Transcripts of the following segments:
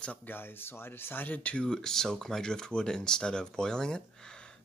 What's up guys? So I decided to soak my driftwood instead of boiling it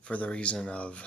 for the reason of,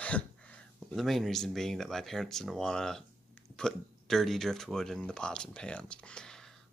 the main reason being that my parents didn't want to put dirty driftwood in the pots and pans.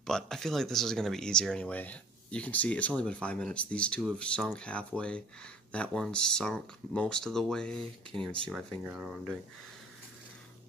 But I feel like this is going to be easier anyway. You can see it's only been five minutes. These two have sunk halfway. That one's sunk most of the way. Can't even see my finger, I don't know what I'm doing.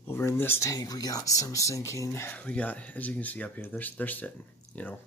Over in this tank we got some sinking. We got, as you can see up here, they're, they're sitting, you know.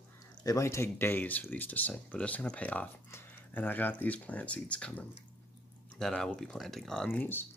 It might take days for these to sink, but it's gonna pay off. And I got these plant seeds coming that I will be planting on these.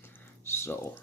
So,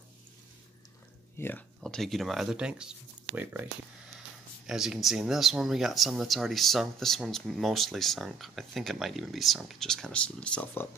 yeah, I'll take you to my other tanks. Wait right here. As you can see in this one, we got some that's already sunk. This one's mostly sunk. I think it might even be sunk. It just kind of slid itself up.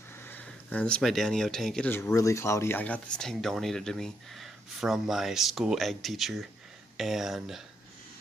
And this is my Danio tank. It is really cloudy. I got this tank donated to me from my school egg teacher, and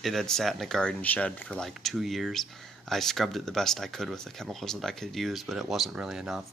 it had sat in a garden shed for like two years. I scrubbed it the best I could with the chemicals that I could use, but it wasn't really enough.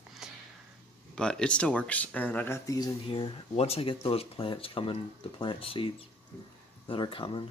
But it still works, and I got these in here. Once I get those plants coming, the plant seeds that are coming,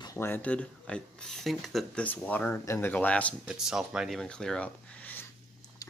planted, I think that this water and the glass itself might even clear up.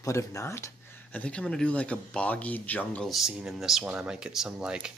But if not, I think I'm gonna do like a boggy jungle scene in this one. I might get some like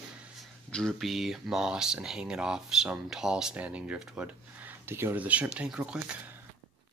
droopy moss and hang it off some tall standing driftwood. To go to the shrimp tank real quick.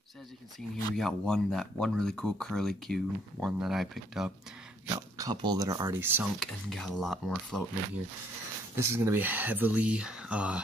So as you can see in here, we got one that one really cool curly Q, one that I picked up. Got a couple that are already sunk and got a lot more floating in here. This is gonna be heavily, uh,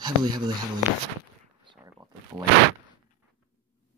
heavily, heavily, heavily. Sorry about the delay.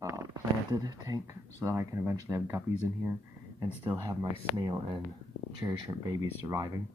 Uh, planted tank so that I can eventually have guppies in here and still have my snail and cherry shrimp babies surviving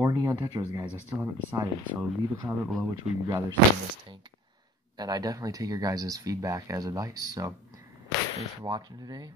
or neon tetras, guys. I still haven't decided, so leave a comment below which we'd rather see in this tank. And I definitely take your guys' feedback as advice. So, thanks for watching today.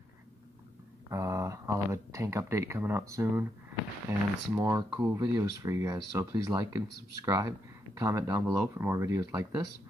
Uh, I'll have a tank update coming out soon, and some more cool videos for you guys. So please like and subscribe. Comment down below for more videos like this.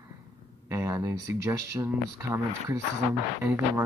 And any suggestions, comments, criticism, anything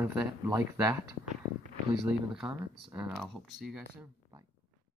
like that, please leave in the comments. And I'll hope to see you guys soon.